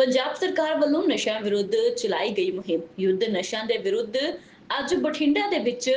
ਪੰਜਾਬ ਸਰਕਾਰ ਵੱਲੋਂ ਨਸ਼ਿਆਂ ਵਿਰੁੱਧ ਚਲਾਈ ਗਈ ਮੁਹਿੰਮ। ਯੁੱਧ ਨਸ਼ਿਆਂ ਦੇ ਵਿਰੁੱਧ ਅੱਜ ਬਠਿੰਡਾ ਦੇ ਵਿੱਚ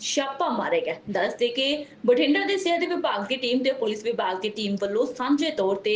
ਛਾਪਾ ਮਾਰੇ ਗਿਆ। ਦੱਸਦੇ ਕਿ ਬਠਿੰਡਾ ਦੇ ਸਿਹਤ ਵਿਭਾਗ ਦੀ ਟੀਮ ਤੇ ਪੁਲਿਸ ਵਿਭਾਗ ਦੀ ਟੀਮ ਵੱਲੋਂ ਸਾਂਝੇ ਤੌਰ ਤੇ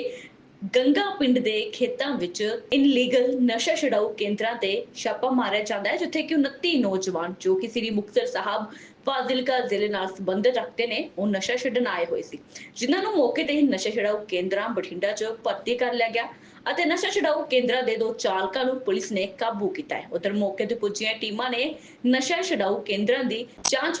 ਗੰਗਾ ਪਿੰਡ ਦੇ ਖੇਤਾਂ ਵਿੱਚ ਇਨਲੀਗਲ ਨਸ਼ਾ ਛਡਾਊ ਕੇਂਦਰਾਂ ਤੇ ਛਾਪਾ ਮਾਰਿਆ ਜਾਂਦਾ ਹੈ, ਜਿੱਥੇ ਕਿ 29 ਨੌਜਵਾਨ ਜੋ ਕਿ ਸ੍ਰੀ ਮੁਕਤਸਰ ਸਾਹਿਬ, ਫਾਜ਼ਿਲਕਾ ਜ਼ਿਲ੍ਹੇ ਨਾਲ ਸੰਬੰਧ ਰੱਖਦੇ ਨੇ, ਉਹ ਨਸ਼ਾ ਛੱਡਣ ਆਏ ਹੋਏ ਸੀ। ਜਿਨ੍ਹਾਂ ਨੂੰ ਮੌਕੇ ਤੇ ਹੀ ਨਸ਼ਾ ਛਡਾਊ ਕੇਂਦਰਾਂ ਬਠਿੰਡਾ 'ਚ ਭਰਤੀ ਕਰ ਲਿਆ ਗਿਆ ਅਤੇ ਨਸ਼ਾ ਛਡਾਊ ਕੇਂਦਰਾਂ ਦੇ ਦੋ ਚਾਲਕਾਂ ਨੂੰ ਪੁਲਿਸ ਨੇ ਕਾਬੂ ਕੀਤਾ ਹੈ। ਉਧਰ ਮੌਕੇ ਤੇ ਪੁੱਜੀਆਂ ਟੀਮਾਂ ਨੇ ਨਸ਼ਾ ਛਡਾਊ ਕੇਂਦਰਾਂ ਦੀ ਜਾਂਚ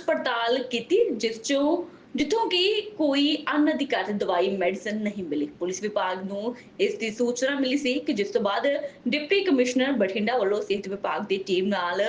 ਪੜਤਾਲ ਕੀਤੀ, ਜਿਸ 'ਚੋਂ ਜਿੱਥੋਂ ਕਿ ਕੋਈ ਅਨਅਧਿਕਾਰਤ ਦਵਾਈ ਮੈਡੀਸਨ ਨਹੀਂ ਮਿਲੀ। ਪੁਲਿਸ ਵਿਭਾਗ ਨੂੰ ਇਸ ਦੀ ਸੂਚਨਾ ਮਿਲੀ ਸੀ ਕਿ ਜਿਸ ਤੋਂ ਬਾਅਦ ਡਿਪਟੀ ਕਮਿਸ਼ਨਰ ਬਠਿੰਡਾ ਵੱਲੋਂ ਸਿਹਤ ਵਿਭਾਗ ਦੀ ਟੀਮ ਨਾਲ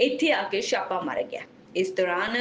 ਇੱਥੇ ਆ ਕੇ ਛਾਪਾ ਮਾਰਿਆ ਗਿਆ। ਇਸ ਦੌਰਾਨ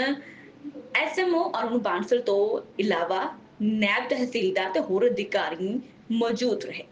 ਐਸਐਮਓ ਅਰੁਣ ਬਾਂਸਲ ਤੋਂ ਇਲਾਵਾ ਨੈਬ ਤਹਿਸੀਲਦਾਰ ਤੇ ਹੋਰ ਅਧਿਕਾਰੀ ਮੌਜੂਦ ਰਹੇ।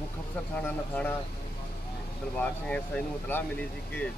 ਮੁੱਖ ਅਫਸਰ ਥਾਣਾ ਨਥਾਣਾ ਦਿਲਬਾਗ ਸਿੰਘ ਐਸਆਈ ਨੂੰ ਇਤਲਾਹ ਮਿਲੀ ਸੀ ਕਿ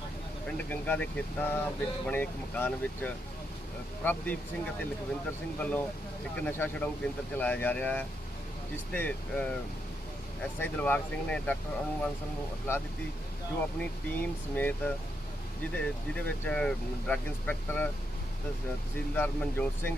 ਪਿੰਡ ਗੰਗਾ ਦੇ ਖੇਤਾਂ ਵਿੱਚ ਬਣੇ ਇੱਕ ਮਕਾਨ ਵਿੱਚ ਪ੍ਰਭਦੀਪ ਸਿੰਘ ਅਤੇ ਲਖਵਿੰਦਰ ਸਿੰਘ ਵੱਲੋਂ ਇੱਕ ਨਸ਼ਾ ਛਡਾਊ ਕੇਂਦਰ ਚਲਾਇਆ ਜਾ ਰਿਹਾ ਹੈ, ਜਿਸ ਤੇ ਐਸਆਈ ਦਿਲਬਾਗ ਸਿੰਘ ਨੇ ਡਾਕਟਰ ਅਨੂ ਬਾਂਸਲ ਨੂੰ ਇਤਲਾਹ ਦਿੱਤੀ, ਜੋ ਆਪਣੀ ਟੀਮ ਸਮੇਤ ਜਿਹਦੇ ਜਿਹਦੇ ਵਿੱਚ ਡਰੱਗ ਇੰਸਪੈਕਟਰ ਤਹਿਸੀਲਦਾਰ ਮਨਜੋਤ ਸਿੰਘ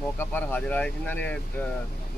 ਮੌਕਾ ਪਰ ਹਾਜ਼ਰ ਆਏ, ਜਿਨ੍ਹਾਂ ਨੇ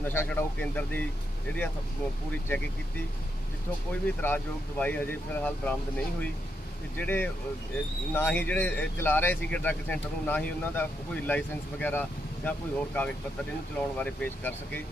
ਨਸ਼ਾ ਛਡਾਊ ਕੇਂਦਰ ਦੀ ਜਿਹੜੀ ਆ ਪੂਰੀ ਚੈਕਿੰਗ ਕੀਤੀ, ਜਿੱਥੋਂ ਕੋਈ ਵੀ ਇਤਰਾਜ਼ਯੋਗ ਦਵਾਈ ਹਜੇ ਫਿਲਹਾਲ ਬਰਾਮਦ ਨਹੀਂ ਹੋਈ। ਜਿਹੜੇ ਨਾ ਹੀ ਜਿਹੜੇ ਚਲਾ ਰਹੇ ਸੀਗੇ ਡਰੱਗ ਸੈਂਟਰ ਨੂੰ, ਨਾ ਹੀ ਉਹਨਾਂ ਦਾ ਕੋਈ ਲਾਇਸੈਂਸ ਵਗੈਰਾ ਜਾਂ ਕੋਈ ਹੋਰ ਕਾਗਜ਼ ਪੱਤਰ ਇਹਨੂੰ ਚਲਾਉਣ ਬਾਰੇ ਪੇਸ਼ ਕਰ ਸਕੇ।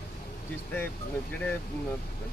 ਜਿਸ ਤੇ ਜਿਹੜੇ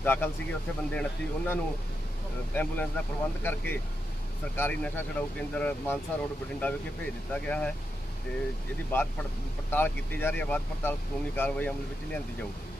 ਦਾਖਲ ਸੀਗੇ ਉੱਥੇ ਬੰਦੇ 29 ਉਹਨਾਂ ਨੂੰ ਐਂਬੂਲੈਂਸ ਦਾ ਪ੍ਰਬੰਧ ਕਰਕੇ ਸਰਕਾਰੀ ਨਸ਼ਾ ਛਡਾਊ ਕੇਂਦਰ ਮਾਨਸਾ ਰੋਡ, ਬਠਿੰਡਾ ਵਿਖੇ ਭੇਜ ਦਿੱਤਾ ਗਿਆ ਹੈ ਤੇ ਇਹਦੀ ਬਾਅਦ ਪੜਤਾਲ ਕੀਤੀ ਜਾ ਰਹੀ ਹੈ। ਬਾਅਦ ਪੜਤਾਲ ਕਾਨੂੰਨੀ ਕਾਰਵਾਈ ਅਮਲ ਵਿੱਚ ਲਿਆਂਦੀ ਜਾਊਗੀ।